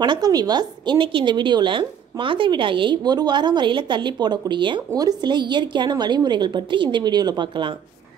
வணக்கம் விவாஸ் இன்றைக்கி இந்த வீடியோவில் மாதவிடாயை ஒரு வாரம் வரையில் தள்ளி போடக்கூடிய ஒரு சில இயற்கையான வழிமுறைகள் பற்றி இந்த வீடியோவில் பார்க்கலாம்.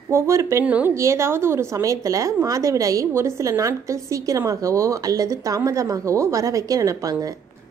ஒவ்வொரு பெண்ணும் ஏதாவது ஒரு சமயத்தில் மாதவிடாயை ஒரு சில நாட்கள் சீக்கிரமாகவோ அல்லது தாமதமாகவோ வர வைக்க நினைப்பாங்க.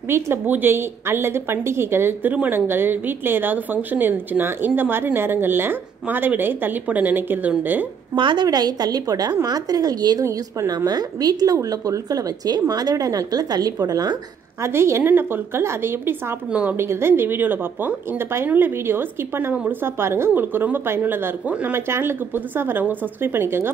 வீட்டில் பூஜை அல்லது பண்டிகைகள் திருமணங்கள் வீட்டில் ஏதாவது ஃபங்க்ஷன் இருந்துச்சுன்னா இந்த மாதிரி நேரங்களில் மாதவிடாயை தள்ளி போட நினைக்கிறது உண்டு. மாதவிடாயை தள்ளி போட மாத்திரைகள் ஏதும் யூஸ் பண்ணாமல் வீட்டில் உள்ள பொருட்களை வச்சே மாதவிடாய் நாட்களை தள்ளி போடலாம் அது என்னென்ன பொருட்கள் அதை எப்படி சாப்பிடணும் அப்படிங்கிறத இந்த வீடியோவில் பார்ப்போம். இந்த பயனுள்ள வீடியோ ஸ்கிப் பண்ணாமல் முழுசாக பாருங்கள் உங்களுக்கு ரொம்ப பயனுள்ளதாக இருக்கும். நம்ம சேனலுக்கு புதுசாக வரவங்க சப்ஸ்கிரைப் பண்ணிக்கோங்க.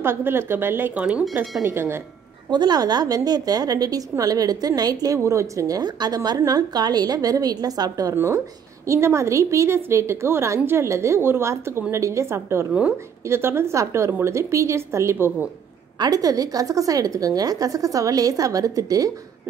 பக்கத்தில் இருக்க பெல் ஐக்கானையும் ப்ரெஸ் பண்ணிக்கோங்க. முதலாவதாக வெந்தயத்தை ரெண்டு டீஸ்பூன் அளவு எடுத்து நைட்லேயே ஊற வச்சுருங்க. அதை மறுநாள் காலையில் வெறும் வயிற்றில் சாப்பிட்டு வரணும். இந்த மாதிரி பீரியட்ஸ் டேட்டுக்கு ஒரு அஞ்சு அல்லது ஒரு வாரத்துக்கு முன்னாடியே சாப்பிட்டு வரணும். இதை தொடர்ந்து சாப்பிட்டு வரும் பொழுது பீரியட்ஸ் தள்ளி போகும். அடுத்தது கசகசா எடுத்துக்கோங்க. கசகசாவை லேசாக வறுத்துட்டு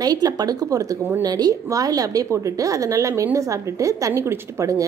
நைட்டில் படுக்க போகிறதுக்கு முன்னாடி வாயில் அப்படியே போட்டுட்டு அதை நல்லா மென்று சாப்பிட்டுட்டு தண்ணி குடிச்சிட்டு படுங்க.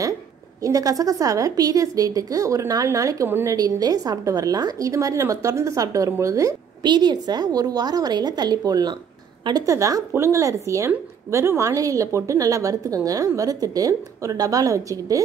இந்த கசகசாவை பீரியட்ஸ் டேட்டுக்கு ஒரு நாலு நாளைக்கு முன்னாடி இருந்தே சாப்பிட்டு வரலாம். இது மாதிரி நம்ம தொடர்ந்து சாப்பிட்டு வரும்பொழுது பீரியட்ஸை ஒரு வாரம் வரையில் தள்ளி போடலாம். அடுத்ததாக புழுங்கல் அரிசியை வெறும் வானிலையில் போட்டு நல்லா வறுத்துக்கோங்க. வறுத்துட்டு ஒரு டப்பாவில் வச்சுக்கிட்டு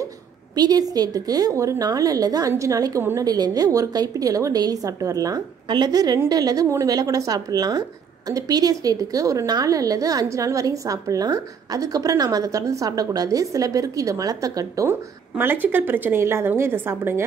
பீரியட்ஸ் டேட்டுக்கு ஒரு நாலு அல்லது அஞ்சு நாளைக்கு முன்னாடியிலேருந்து ஒரு கைப்பிடி அளவு டெய்லி சாப்பிட்டு வரலாம். அல்லது ரெண்டு அல்லது மூணு வேளை கூட சாப்பிடலாம். அந்த பீரியட்ஸ் டேட்டுக்கு ஒரு நாலு அல்லது அஞ்சு நாள் வரைக்கும் சாப்பிட்லாம். அதுக்கப்புறம் நம்ம அதை தொடர்ந்து சாப்பிடக்கூடாது. சில பேருக்கு இதை மலத்தை கட்டும். மலச்சிக்கல் பிரச்சனை இல்லாதவங்க இதை சாப்பிடுங்க.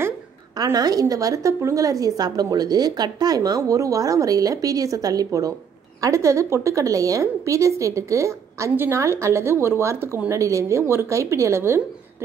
ஆனால் இந்த வறுத்த புழுங்கலரிசியை சாப்பிடும் பொழுது கட்டாயமாக ஒரு வாரம் வரையில் பீரியட்ஸை தள்ளி போடும். அடுத்தது பொட்டுக்கடலையை பீரியட்ஸ் டேட்டுக்கு அஞ்சு நாள் அல்லது ஒரு வாரத்துக்கு முன்னாடியிலேருந்து ஒரு கைப்பிடி அளவு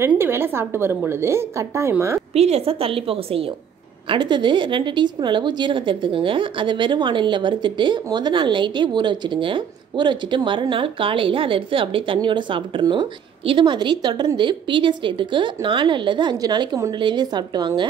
ரெண்டு வேளை சாப்பிட்டு வரும் பொழுது கட்டாயமாக பீரியட்ஸை தள்ளி போக செய்யும். அடுத்தது ரெண்டு டீஸ்பூன் அளவு ஜீரகத்தை எடுத்துக்கோங்க அதை வெறும் வானலில் வறுத்துட்டு முத நாள் நைட்டே ஊற வச்சுடுங்க. ஊற வச்சுட்டு மறுநாள் காலையில் அதை எடுத்து அப்படியே தண்ணியோடு சாப்பிட்றணும் இது மாதிரி தொடர்ந்து பீரியட்ஸ் டேட்டுக்கு நாலு அல்லது அஞ்சு நாளைக்கு முன்னிலேருந்தே சாப்பிட்டுவாங்க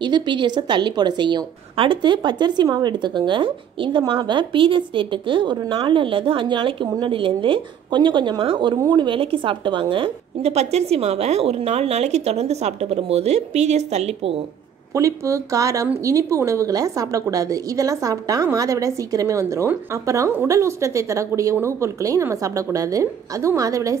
இது பீரியட்ஸை தள்ளி போட செய்யும். அடுத்து பச்சரிசி மாவு எடுத்துக்கோங்க. இந்த மாவை பீரியட்ஸ் டேட்டுக்கு ஒரு நாலு அல்லது அஞ்சு நாளைக்கு முன்னாடியிலேருந்து கொஞ்சம் கொஞ்சமாக ஒரு மூணு வேளைக்கு சாப்பிட்டு வாங்க. இந்த பச்சரிசி மாவை ஒரு நாலு நாளைக்கு தொடர்ந்து சாப்பிட்டு வரும்போது பீரியட்ஸ் தள்ளி போகும். புளிப்பு காரம் இனிப்பு உணவுகளை சாப்பிடக்கூடாது. இதெல்லாம் சாப்பிட்டா மாதவிடாய் சீக்கிரமே வந்துடும் அப்புறம் உடல் உஷ்ணத்தை தரக்கூடிய உணவுப் பொருட்களையும் நம்ம சாப்பிடக்கூடாது. அதுவும் மாதவிடாய்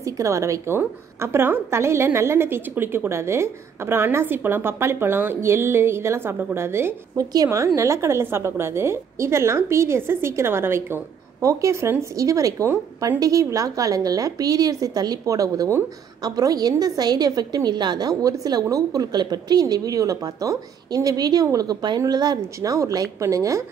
சீக்கிரம் வர வைக்கும். அப்புறம் தலையில் நல்லெண்ணெய் தேய்ச்சி குளிக்கக்கூடாது. அப்புறம் அன்னாசி பழம் பப்பாளி பழம் எள்ளு இதெல்லாம் சாப்பிடக்கூடாது. முக்கியமாக நிலக்கடலை சாப்பிடக்கூடாது. இதெல்லாம் பீரியட்ஸை சீக்கிரம் வர வைக்கும். ஓகே ஃப்ரெண்ட்ஸ் இது வரைக்கும் பண்டிகை விழா காலங்களில் பீரியட்ஸை தள்ளி போட உதவும். அப்புறம் எந்த சைடு எஃபெக்ட்டும் இல்லாத ஒரு சில உணவுப் பொருட்களை பற்றி இந்த வீடியோவில் பார்த்தோம். இந்த வீடியோ உங்களுக்கு பயனுள்ளதாக இருந்துச்சுன்னா ஒரு லைக் பண்ணுங்கள்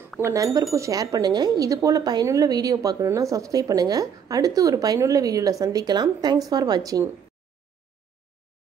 உங்கள் நண்பருக்கும் ஷேர் பண்ணுங்கள் இது போல் பயனுள்ள வீடியோ பார்க்கணுன்னா சப்ஸ்கிரைப் பண்ணுங்கள் அடுத்து ஒரு பயனுள்ள வீடியோவில் சந்திக்கலாம். தேங்க்ஸ் ஃபார் வாட்சிங்